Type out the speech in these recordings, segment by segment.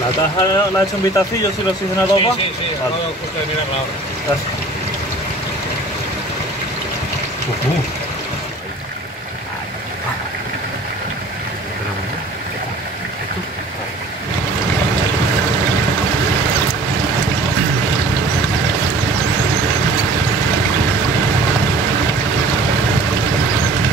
¿La caja la ha hecho un vistacillo si el oxigenador va? Sí, sí, sí, Vale. acabo justo de mirarla ahora. Gracias. Me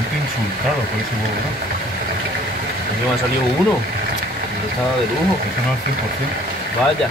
insultado por ese huevo, ¿no? Coño, me ha salido uno. Está de lujo. Eso no es 100%. Vaya.